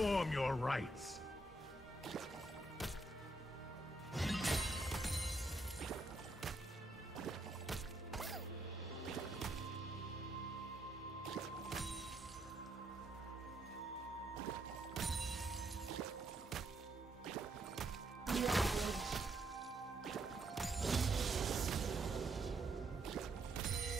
perform your rites.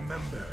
Remember.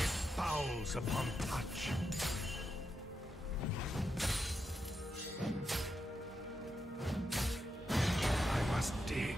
It fouls upon touch. I must dig.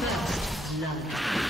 First blood.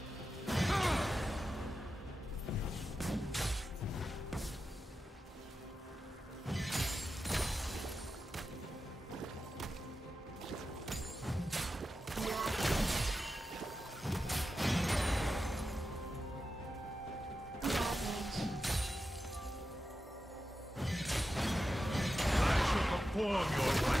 Perform your rite.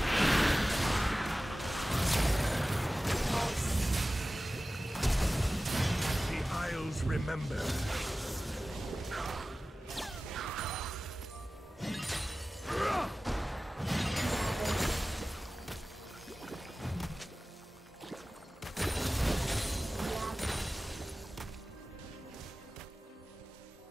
The Isles remember.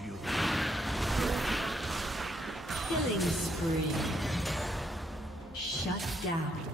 You. Killing spree. Shut down.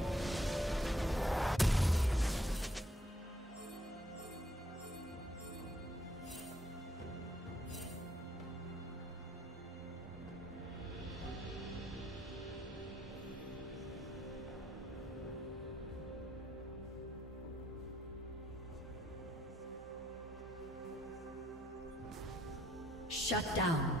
Shut down.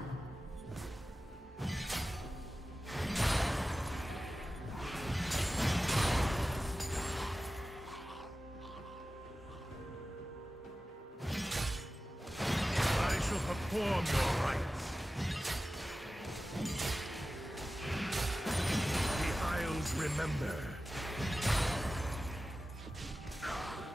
I shall perform your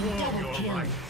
Double kill.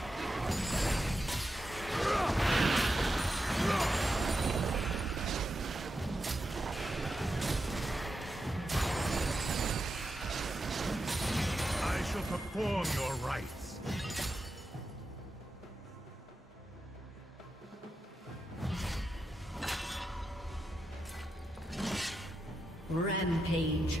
Rampage.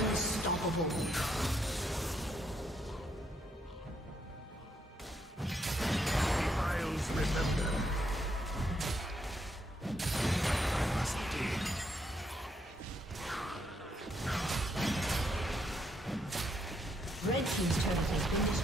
Unstoppable.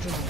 destroyed.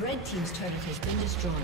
Red Team's turret has been destroyed.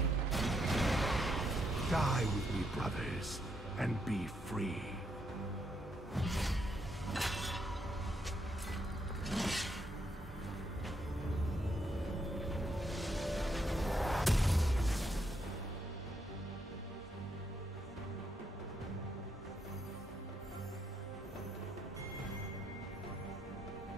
Die with me, brothers, and be free.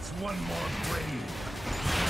That's one more grave.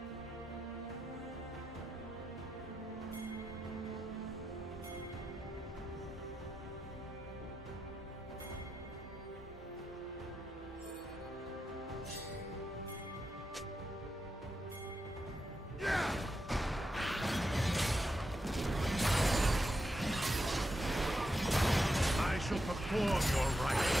Perform your rite.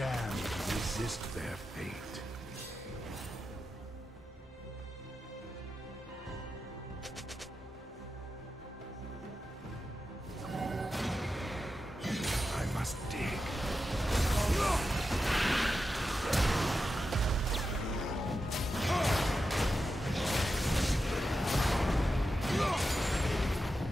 damned resist their fate.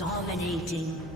Dominating.